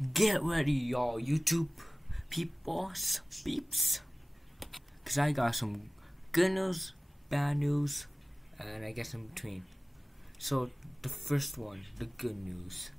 Get ready, y'all, YouTube peoples, beeps. Cause I got some good news, bad news, and I guess in between. So, the first one, the good news.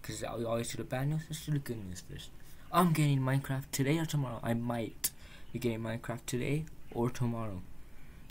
Cause we always do the bad news, let's do the good news first. I'm getting Minecraft today or tomorrow. I might be getting Minecraft today or tomorrow.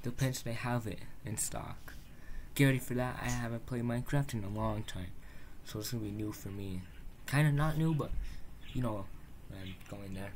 Depends if they have it in stock. Get ready for that. I haven't played Minecraft in a long time. So it's gonna be new for me. Kinda not new, but you know I'm going there.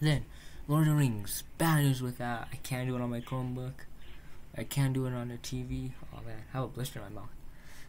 Then, Lord of the Rings. Bad news with that. I can't do it on my Chromebook. I can't do it on the TV. Oh man, I have a blister in my mouth.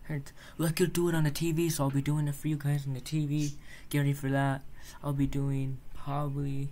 Hurts. Could do it on the TV, so I'll be doing it for you guys on the TV. Get ready for that. I'll be doing probably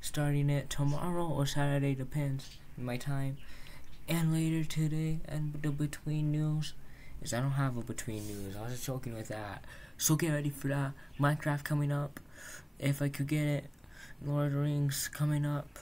starting it tomorrow or Saturday, depends my time. And later today, and the between news is I don't have a between news. I was just joking with that. So get ready for that. Minecraft coming up. If I could get it. Lord of the Rings coming up.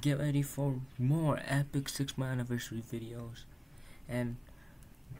Get ready for more epic 6 month anniversary videos. And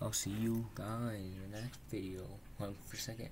I'll see you guys in the next video. Hold on for a second.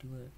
Do it?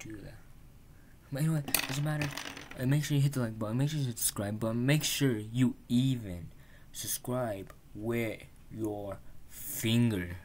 do that. But anyway, doesn't matter. Uh, make sure you hit the like button. Make sure you subscribe button. Make sure you even subscribe with your finger.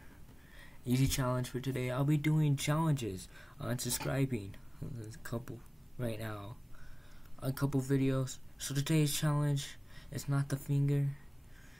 Easy challenge for today. I'll be doing challenges on subscribing. There's a couple right now. A couple videos. So today's challenge is not the finger.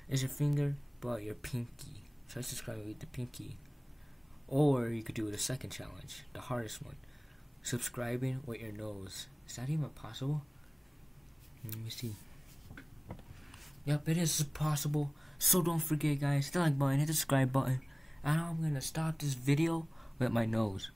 It's your finger, but your pinky. Try subscribing with the pinky. Or you could do the second challenge, the hardest one subscribing with your nose. Is that even possible? Let me see. Yep, it is possible. So don't forget, guys, hit the like button, hit the subscribe button. And I'm gonna stop this video with my nose.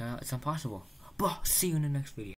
Uh, it's impossible. But see you in the next video.